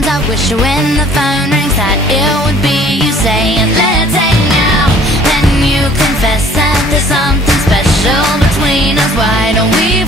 Sometimes I wish when the phone rings that it would be you saying, let's hang out. Then you confess that there's something special between us. Why don't we?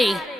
Hey.